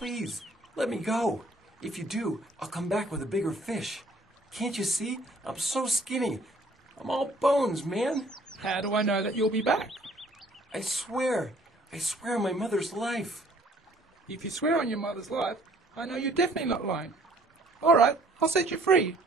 Please, let me go. If you do, I'll come back with a bigger fish. Can't you see? I'm so skinny. I'm all bones, man. How do I know that you'll be back? I swear. I swear on my mother's life. If you swear on your mother's life, I know you're definitely not lying. All right, I'll set you free.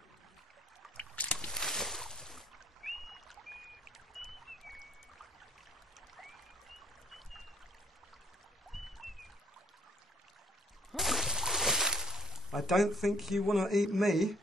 I don't think you want to eat me,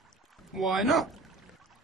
Why not?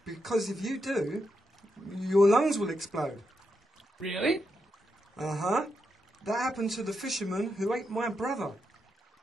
because if you do, your lungs will explode. Really? Uh huh. That happened to the fisherman who ate my brother.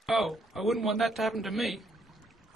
Oh, I wouldn't want that to happen to me.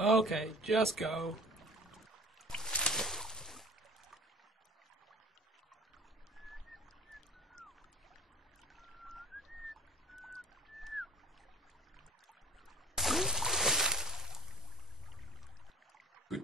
Okay, just go.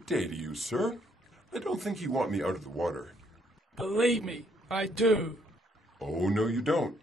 Good day to you, sir. I don't think you want me out of the water. Believe me, I do. Oh, no, you don't.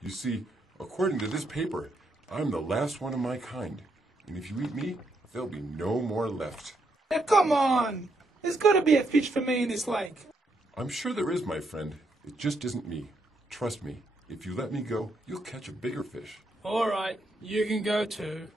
You see, according to this paper, I'm the last one of my kind. And if you eat me, there'll be no more left. Now come on! There's got to be a fish for me in this lake. I'm sure there is, my friend. It just isn't me. Trust me, if you let me go, you'll catch a bigger fish. All right, you can go too.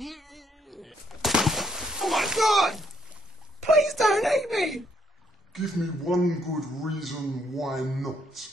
Oh my god! Please don't eat me! Give me one good reason why not.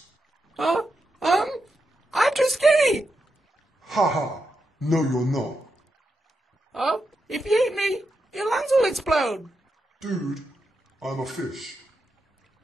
Huh? Um, I'm too skinny! Haha, no you're not. Oh, if you eat me, your lungs will explode. Dude, I'm a fish.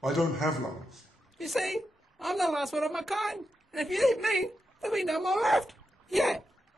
I don't have lungs. You see, I'm the last one of my kind. And if you eat me, there'll be no more left. Yeah,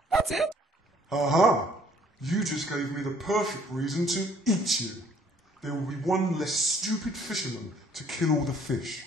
that's it. Haha, you just gave me the perfect reason to eat you. There will be one less stupid fisherman to kill all the fish.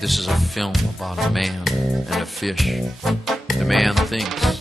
This is a film about a man and a fish. The man thinks.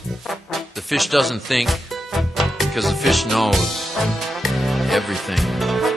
The fish doesn't think because the fish knows everything